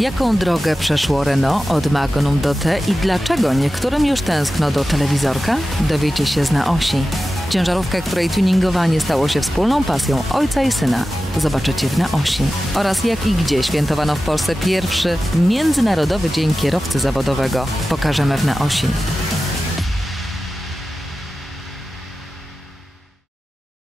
Jaką drogę przeszło Renault od Magnum do T i dlaczego niektórym już tęskno do telewizorka? Dowiecie się z na osi. Ciężarówkę, której tuningowanie stało się wspólną pasją ojca i syna. Zobaczycie w na osi. Oraz jak i gdzie świętowano w Polsce pierwszy Międzynarodowy Dzień Kierowcy Zawodowego. Pokażemy w na osi.